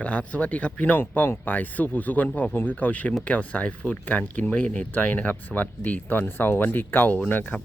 กราบสวัสดีครับพี่น้องป้องปายสู้ผู้สุคนพ่อผมคือเกาเชมแก้วสายฟูดการกินไม่เห็นเหตุใจนะครับ สวัสดีตอนเสาร์วันที่เก้านะครับ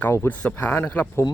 เก้าพฤษภานะครับ ผม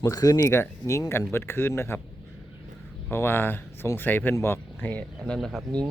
เมื่อคืนนี้ก็ยิงกันเบิดคืนนะครับ เพราะว่าสงสัยเพื่อนบอกให้อันนั้นนะครับ ยิง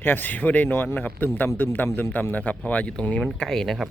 แทบสิไม่ได้นอนนะครับตึมตำตึมตำตึมตำนะครับ เพราะว่าอยู่ตรงนี้มันใกล้นะครับ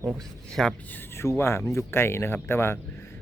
โอ้ชาบชูว่ามันอยู่ใกล้นะครับ แต่ว่า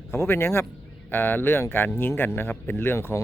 เขาว่าเป็นยังครับอ่าเรื่องการยิงกันนะครับ เป็นเรื่องของ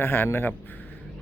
ทหารนะครับ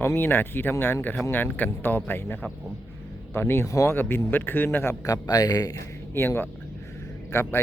เขามีหน้าที่ทำงานกับทำงานกันต่อไปนะครับ ผม ตอนนี้ฮอกับบินเบิดคืนนะครับ กับไอเอียงก็กับไอ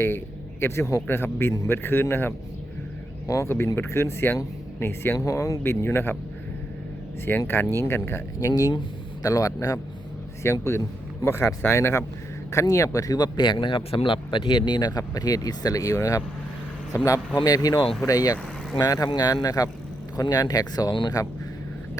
F16 นะครับ บินเบิดคืนนะครับฮอกับบินเบิดคืนเสียงนี่เสียงฮอบินอยู่นะครับ เสียงการยิงกันกะยังยิงตลอดนะครับ เสียงปืนบ่ขาดสายนะครับคันเงียบก็ถือว่าแปลกนะครับสำหรับประเทศนี้นะครับ ประเทศอิสราเอลนะครับสำหรับพ่อแม่พี่น้องผู้ใดอยากมาทำงานนะครับ คนงานแท็กสองนะครับ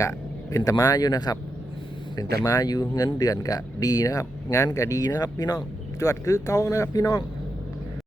กะ เป็นตะมาอยู่นะครับ เป็นตะมาอยู่เงินเดือนกะดีนะครับ งานกะดีนะครับ พี่น้องจวดคือเก่านะครับ พี่น้อง